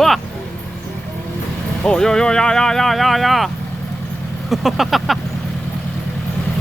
ว้าโอ้โยโยยายายายายา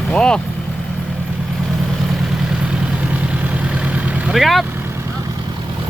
โอ้สวัสดีครับ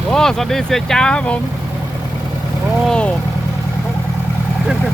โอ้ สวัสดีเสียจ้าครับผม โอ้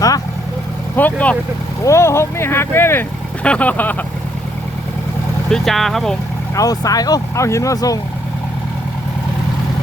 ฮะหกบ่โอ้หกนี่หักเลยนี่พี่จาครับผม เอาสาย โอ้ เอาหินมาส่ง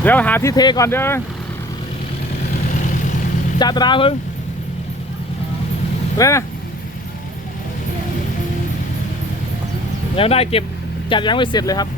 เดี๋ยวหาที่เทก่อนเดี๋ยว จาตราพึ่งเลยนะยังได้เก็บจัดยังไม่เสร็จเลยครับ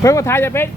เพิ่งมาถ่ายจะเป็น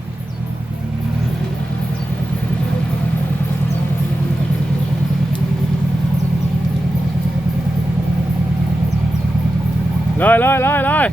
เลยเลยเลยเลย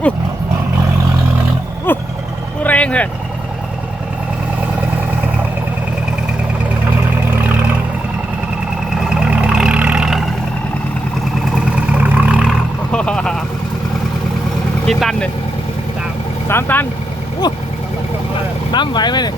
อู้อู้อู้แร งเลยกี่ตันเนี่ยสามสามตันอู้ตั้มไหวไหมเนี่ย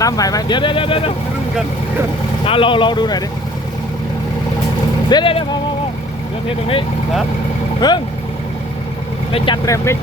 ตั้มไหวไหมเดี๋ยวเดี๋ยวเดี๋ยวเดี๋ยวรุ่นกันเอาลองลองดูหน่อยดิเดี๋ยวเดี๋ยวเดี๋ยวพอพอพอเดี๋ยวเทตรงนี้ครับเพิ่งไปจัดเรมบิ๊ก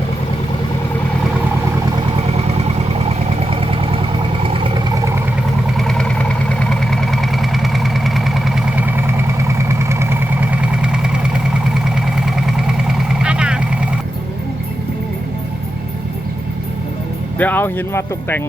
เดี๋ยวเอาหินมาตกแต่ง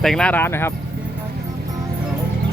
แต่งหน้าร้านนะครับ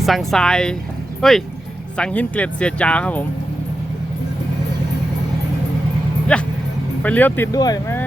สั่งทรายเฮ้ย สั่งหินเกล็ดเสียจาครับผมยะไปเลี้ยวติดด้วยแม่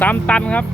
สามตันครับ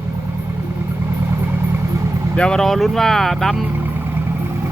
เดี๋ยวมารอลุ้นว่าด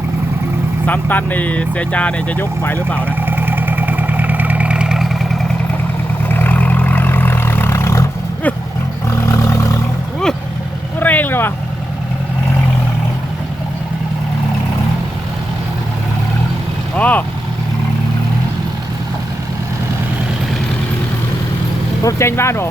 ำสามตันในเสียจาเนี่ยจะยกไหวหรือเปล่านะ อู้เร่งเลยว่ะ อ๋อ เจงบ้านบ่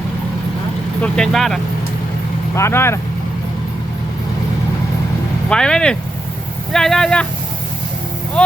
รถเจงบ้านอะ บ้านบ้านอะไหวไหมนี่ย่าย่าย่าโอ้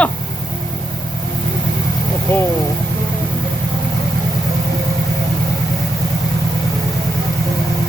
โอ้โห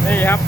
นี่ครับ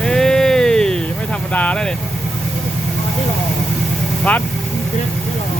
นี่ไม่ธรรมดาแล้วนี่บัด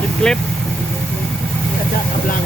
กินเกล็ด จะกำลัง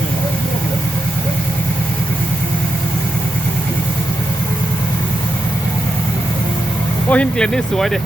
โอ้ หินเกล็ดนี่สวยดิ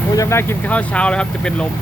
โอ้ยังได้กินข้าวเช้าเลยครับจะเป็นลม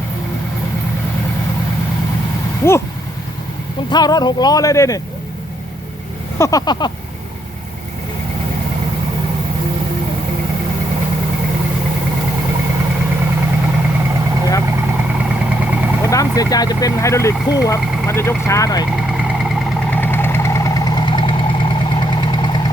วู้มันเท่ารถหกล้อเลยเด้นี่ยครับรถน้ำเสียใจจะเป็นไฮดรอลิกคู่ครับ มันจะยกช้าหน่อย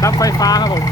ดับไฟฟ้าครับผม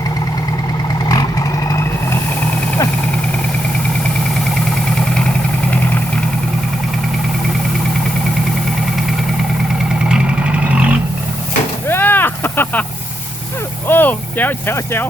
โอ้แจ๋วแจ๋วแจ๋ว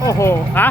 โอ้โหฮะ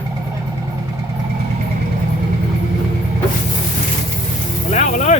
มาแล้วมาเลย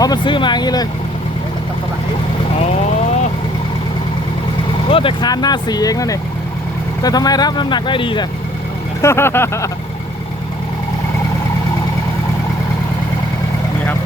พราะมันซื้อมาอย่างนี้เลยตับสลักอ๋อโอ้แต่คานหน้าสีเองนั่นเองแต่ทำไมรับน้ำหนักได้ดีเลยนี่ครับ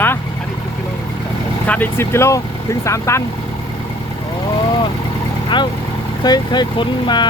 ฮะขาดอีก 10 กิโลถึง 3 ตันโอ้เอาเคยเคยขนมา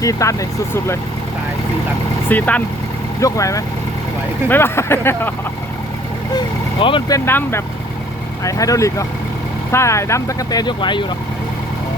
กี่ตันเนี่ยสุดๆเลย ตาย 4 ตันสี่ตัน ยกไหวไหม ไม่ไหวไม่ไหวอ๋อมันเป็นดัมแบบไอไฮดรอลิกเนาะถ้าไอ้ดัมตะกะเตนยกไหวอยู่เนาะอ๋อ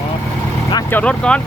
อะจอดรถก่อน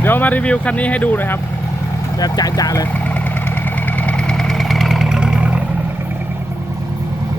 เดี๋ยวมารีวิวคันนี้ให้ดูหนะครับ แบบจ่าๆเลย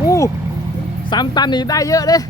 อู้สามตันนี่ได้เยอะเลย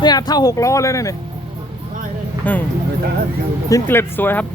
เนี่ยเท่าหกล้อเลยเนี่ยนี่ได้เลยอืม หินเกล็ดสวยครับ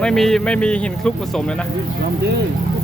ไม่มีไม่มีหินคลุกผสมเลยนะลองดิ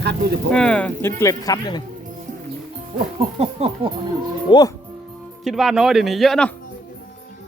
คัดดูสิผมเออหินเกล็ดคัดเลยนี่โอ้คิดว่าน้อยเดี๋ยวนี้เยอะเนาะ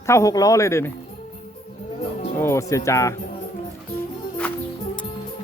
เท่าหกล้อเลยเดี๋ยวนี้โอ้เสียจา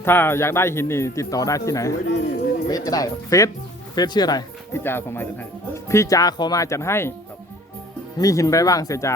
ถ้าอยากได้หินนี่ติดต่อได้ที่ไหนเวทก็ได้ครับเฟซเฟซชื่ออะไร พี่จาเข้ามาจะให้พี่จาขอมาจัดให้ครับมีหินอะไรบ้างเสียจา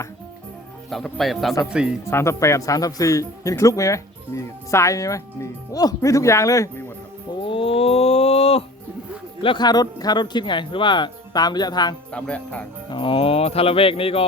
สามทับแปดสามทับสี่สามทับแปดสามทับสี่หินคลุกมีไหมมีทรายมีไหมมีโอ้มีทุกอย่างเลย มีหมดครับโอ้แล้วค่ารถค่ารถคิดไง หรือว่าตามระยะทางตามระยะทาง อ๋อทาราเวกนี่ก็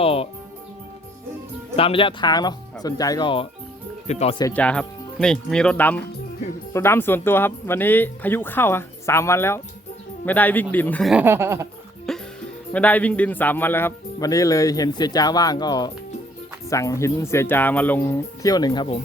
ตามระยะทางเนาะครับสนใจก็ติดต่อเสียจาครับ นี่มีรถดำรถดำส่วนตัวครับ วันนี้พายุเข้าอะสามวันแล้ว ไม่ได้วิ่งดิน ไม่ได้วิ่งดินสามวันแล้วครับ วันนี้เลยเห็นเสียจาว่างก็ สั่งหินเสียจามาลงเที่ยวหนึ่งครับผม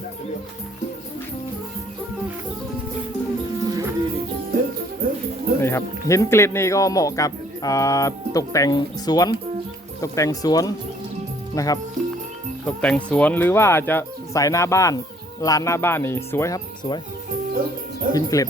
นี่ครับหินเกล็ดนี่ก็เหมาะกับตกแต่งสวน ตกแต่งสวนนะครับ ตกแต่งสวนหรือว่าจะใส่หน้าบ้านลานหน้าบ้านนี่สวยครับสวยหินเกล็ด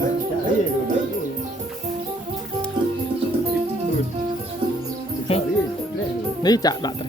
นี่จะละแต่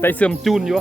แต่เสื่อมจูนอยู่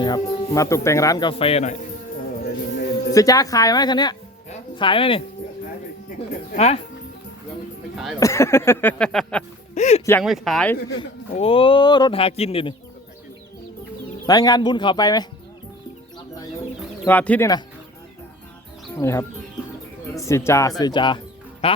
นี่ครับ มาตกแต่งร้านกาแฟหน่อยเสียจ้าขายไหมคันเนี้ยขายไหมนี่ฮะไม่ขายหรอกยังไม่ขาย โอ้ รถหากินดินี่รายงานบุญเขาไปไหมวันอาทิตย์นี่นะ นี่ครับเสียจาเสียจาฮะ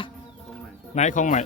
ไหนของใหม่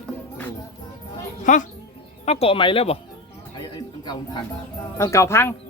ฮะเอาเกาะใหม่แล้วบ่ไอ้ไอ้ตั้งเก่าพันอันเก่าพังโ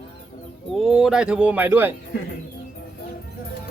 อ้ได้เทอร์โบใหม่ด้วย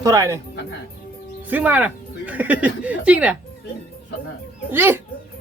เท่าไหร่เนี่ยพันห้าซื้อมานะซื้อจริงเนี่ยพันห้ายี่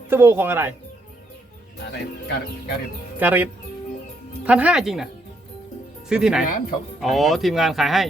เทอร์โบของอะไรอะไรการการเรียนการิดพันห้าจริงนะซื้อที่ไหน งานเขาอ๋อทีมงานขายให้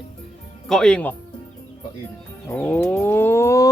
ก็เองบอกก็เองโอ้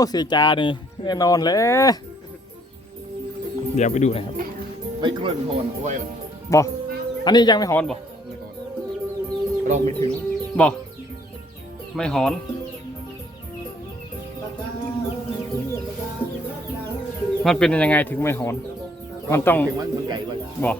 เสียจานี่แน่นอนเลยเดี๋ยวไปดูนะครับ ไปกล้วยโทนเอาไว้หรอบอกอันนี้ยังไม่หอนบอกไม่ก่อน เราไม่ถึงบอกไม่หอน มันเป็นยังไงถึงไม่หอน มันต้องถึงมันมันใหญ่ไปบอก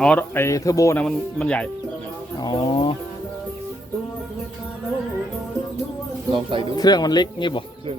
อ๋อไอเทอร์โบนะมันมันใหญ่ อ๋อ ลองใส่ดู เครื่องมันเล็กงี้บอก เครื่อง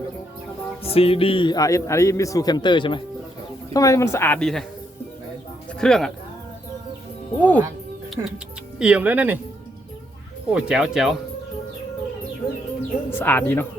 CD RS อันนี้มิสูเคนเตอร์ใช่ไหมทำไมมันสะอาดดีแท้ไหนเครื่องอะโอ้เอี่ยมเลยนะนี่ โอ้แจ๋วแจ๋วสะอาดดีเนาะ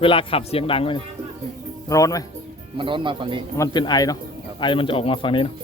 เวลาขับเสียงดังไหมร้อนไหมมันร้อนมาฝั่งนี้ มันเป็นไอเนาะครับไอมันจะออกมาฝั่งนี้เนาะ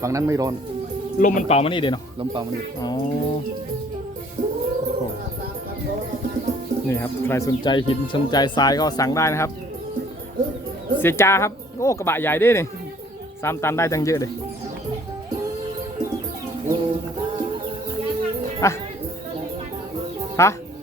ฝั่งนั้นไม่ร้อนลมมันเป่ามานี่เดี๋ยวเนาะลมเปล่ามันนี่อ๋อโอ้โหนี่ครับใครสนใจหินสนใจทรายก็สั่งได้นะครับ เสียจาครับ โอ้กระบะใหญ่ด้วยนี่สามตันได้จังเยอะเลย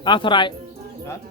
อ้าวเท่าไหร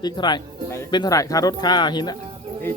อีกเท่าไหรไหนเป็นเท่าไหรค่ารถค่าหินอะนี่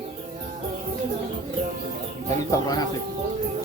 ใช้สองร้อยห้าสิบ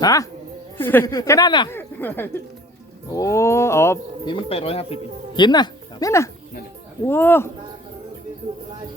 ฮะ แค่นั้นน่ะ โอ้อ๋อนี่มันแปดร้อยห้าสิบหินน่ะนี่น่ะ นั่นแหละโอ้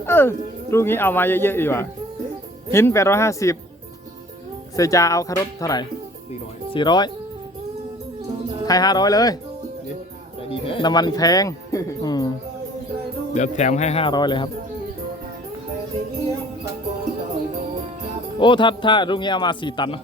เออลูกนี้เอามาเยอะๆดีกว่าหินแปดร้อยห้าสิบเซจาเอาคารถเท่าไหร่สี่ร้อยสี่ร้อยให้ห้าร้อยเลย นี่ใจดีแท้น้ำมันแพงอืม เดี๋ยวแถมให้ห้าร้อยเลยครับ โอ้ถ้าถ้าลูกนี้เอามาสี่ตันเนอะ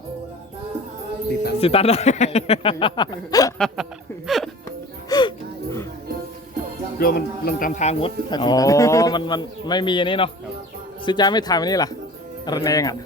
สี่ตันสี่ตันได้ กลัวมันลงตามทางมดถ้าอ๋ถึองนั้นมันมันไม่มีอันนี้เนาะครับซื้อจ้าไม่ทำอันนี้ล่ะ ระแนงอะ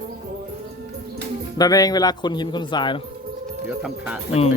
ระแนงเวลาคนหินคนทรายเนาะ เดี๋ยวทำขาดอืม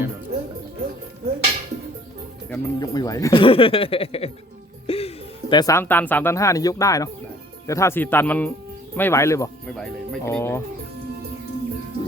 งั้นมันยกไม่ไหว แต่สามตันสามตันห้านี่ยกได้เนาะได้ แต่ถ้าสี่ตันมันไม่ไหวเลยบอกไม่ไหวเลยไม่กอ๋ระอดิกเลย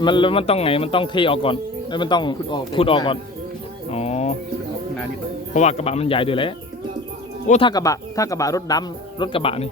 มันแล้วมันต้องไงมันต้องเทออกก่อนแล้วมันต้องขุดออกขุดออกก่อนอ๋อออกข้างหน้านิดหน่อยเพราะว่ากระบะมันใหญ่ด้วยแหล้วโอ้ถ้ากระบะถ้ากระบะรถดำรถกระบะนี่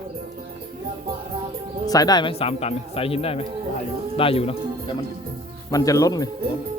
ใส่ได้ไหมสามตันนี่ใส่หินได้ไหมได้อยู่ได้อยู่เนาะแต่มันมันจะล้นเลย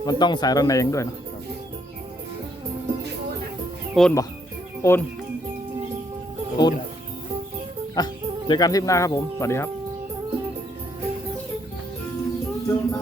มันต้องใส่ระแนงด้วยเนาะโอนบ่โอน ตูนอะเจอกันทริปหน้าครับผม สวัสดีครั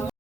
บ